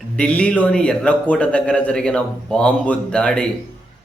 ఢిల్లీలోని ఎర్రకోట దగ్గర జరిగిన బాంబు దాడి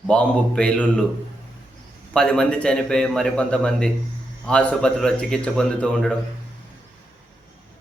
బాంబు పేలుళ్ళు. పది మంది చనిపోయి మరికొంతమంది ఆసుపత్రిలో చికిత్స పొందుతూ ఉండడం.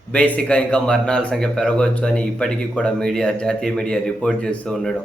బేసిక్గా ఇంకా మరణాల సంఖ్య పెరగవచ్చు అని ఇప్పటికీ కూడా మీడియా జాతీయ మీడియా రిపోర్ట్ చేస్తూ ఉండడం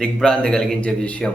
దిగ్భ్రాంతి కలిగించే విషయం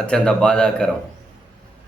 అత్యంత బాధాకరం.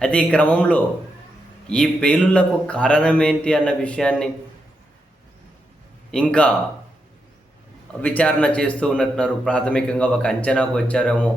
అయితే ఈ క్రమంలో ఈ పేలుళ్ళకు కారణం ఏంటి అన్న విషయాన్ని ఇంకా విచారణ చేస్తూ ఉన్నట్టున్నారు. ప్రాథమికంగా ఒక అంచనాకు వచ్చారేమో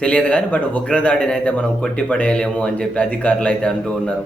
తెలియదు కానీ బట్ ఉగ్రదాడిని అయితే మనం కొట్టిపడేయలేము అని చెప్పి అధికారులు అయితే అంటూ ఉన్నారు.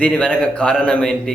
దీని వెనక కారణం ఏంటి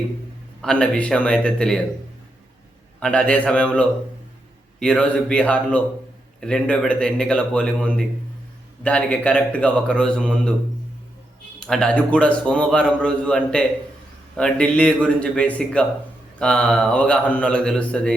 అన్న విషయం అయితే తెలియదు. అండ్ అదే సమయంలో ఈరోజు బీహార్లో రెండో విడత ఎన్నికల పోలింగ్ ఉంది. దానికి కరెక్ట్గా ఒక రోజు ముందు అంటే అది కూడా సోమవారం రోజు అంటే ఢిల్లీ గురించి బేసిక్గా అవగాహన వాళ్ళకి తెలుస్తుంది.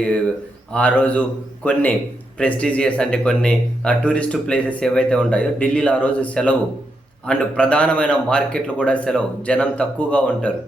ఆ రోజు కొన్ని ప్రెస్టీజియస్ అంటే కొన్ని టూరిస్ట్ ప్లేసెస్ ఏవైతే ఉంటాయో ఢిల్లీలో ఆ రోజు సెలవు. అండ్ ప్రధానమైన మార్కెట్లు కూడా సెలవు. జనం తక్కువగా ఉంటారు.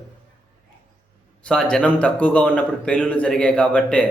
సో ఆ జనం తక్కువగా ఉన్నప్పుడు పేలులు జరిగాయి కాబట్టే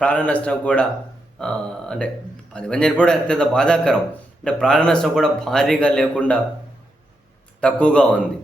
ప్రాణ నష్టం కూడా అంటే పది మంది చనిపోవడం అత్యంత బాధాకరం. అంటే ప్రాణ నష్టం కూడా భారీగా లేకుండా తక్కువగా ఉంది.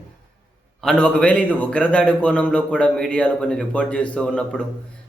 అండ్ ఒకవేళ ఇది ఉగ్రదాడి కోణంలో కూడా మీడియాలో కొన్ని రిపోర్ట్ చేస్తూ ఉన్నప్పుడు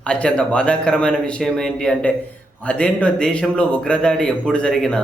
అత్యంత బాధాకరమైన విషయం ఏంటి అంటే అదేంటో దేశంలో ఉగ్రదాడి ఎప్పుడు జరిగినా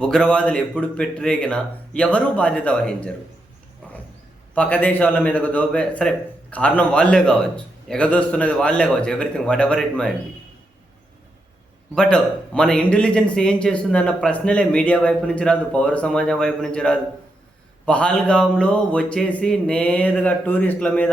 ఉగ్రవాదులు ఎప్పుడు పెట్టిరేగినా ఎవరూ బాధ్యత వహించరు. పక్క దేశాల మీదకు దోపే సరే కారణం వాళ్ళే కావచ్చు. ఎగదోస్తున్నది వాళ్ళే కావచ్చు everything whatever it might be but మన ఇంటెలిజెన్స్ ఏం చేస్తుందన్న ప్రశ్నలే మీడియా వైపు నుంచి రాదు పౌర సమాజం వైపు నుంచి రాదు. పహల్గాంలో వచ్చేసి నేరుగా టూరిస్టుల మీద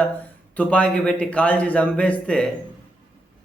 తుపాకీ పెట్టి కాల్చి చంపేస్తే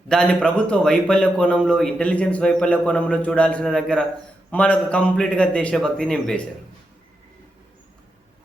దాన్ని ప్రభుత్వ వైఫల్య కోణంలో ఇంటెలిజెన్స్ వైఫల్య కోణంలో చూడాల్సిన దగ్గర మనకు కంప్లీట్గా దేశభక్తి నింపేశారు.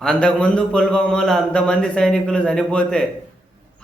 అంతకుముందు పుల్వామాలో అంతమంది సైనికులు చనిపోతే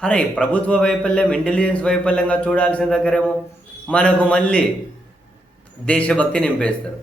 అరే ప్రభుత్వ వైఫల్యం ఇంటెలిజెన్స్ వైఫల్యంగా చూడాల్సిన దగ్గరేమో మనకు మళ్ళీ దేశభక్తి నింపేస్తారు.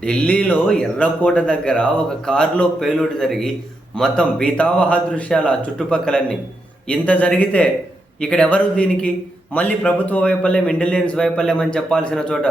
ఢిల్లీలో ఎర్రకోట దగ్గర ఒక కారులో పేలుడు జరిగి మొత్తం బీతావహ దృశ్యాలు ఆ చుట్టుపక్కలన్నీ. ఇంత జరిగితే ఇక్కడ ఎవరు దీనికి? మళ్ళీ ప్రభుత్వ వైఫల్యం ఇంటెలిజెన్స్ వైఫల్యం అని చెప్పాల్సిన చోట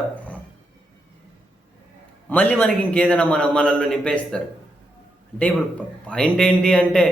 మళ్ళీ మనకి ఇంకేదైనా మన మనల్ని నింపేస్తారు. అంటే ఇప్పుడు పాయింట్ ఏంటి అంటే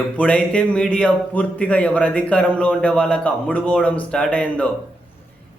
ఎప్పుడైతే మీడియా పూర్తిగా ఎవరి అధికారంలో ఉంటే వాళ్ళకి అమ్ముడుపోవడం స్టార్ట్ అయిందో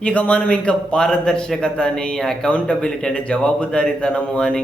ఇక మనం ఇంకా పారదర్శకత అని అకౌంటబిలిటీ అంటే జవాబుదారీతనము అని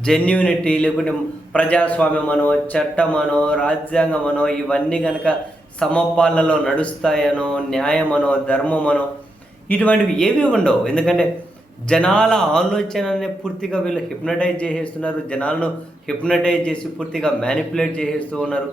జెన్యూనిటీ లేకుంటే ప్రజాస్వామ్యం అనో చట్టం అనో రాజ్యాంగం అనో ఇవన్నీ కనుక సమపాలలో నడుస్తాయనో న్యాయమనో ధర్మమనో ఇటువంటివి ఏవి ఉండవు. ఎందుకంటే జనాల ఆలోచననే పూర్తిగా వీళ్ళు హిప్నటైజ్ చేసేస్తున్నారు. జనాలను హిప్నటైజ్ చేసి పూర్తిగా మ్యానిపులేట్ చేసేస్తూ ఉన్నారు.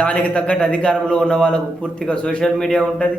దానికి తగ్గట్టు అధికారంలో ఉన్న వాళ్ళకు పూర్తిగా సోషల్ మీడియా ఉంటుంది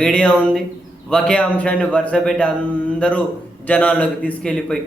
మీడియా ఉంది. ఒకే అంశాన్ని వరుసపెట్టి అందరూ జనాల్లోకి తీసుకెళ్ళిపోయి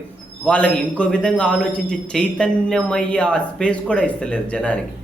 వాళ్ళకి ఇంకో విధంగా ఆలోచించి చైతన్యమయ్యే ఆ స్పేస్ కూడా ఇస్తలేదు జనానికి.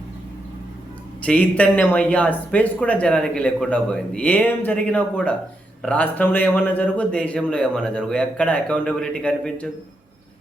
చైతన్యమయ్యే ఆ స్పేస్ కూడా జనానికి లేకుండా పోయింది. ఏం జరిగినా కూడా రాష్ట్రంలో ఏమన్నా జరుగు దేశంలో ఏమన్నా జరుగు. ఎక్కడ అకౌంటబిలిటీ కనిపించదు.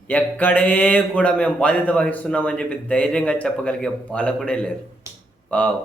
ఎక్కడే కూడా మేము బాధ్యత వహిస్తున్నామని చెప్పి ధైర్యంగా చెప్పగలిగే పాలకుడే లేరు. వావ్.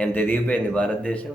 ఎంత దిగిపోయింది భారతదేశం.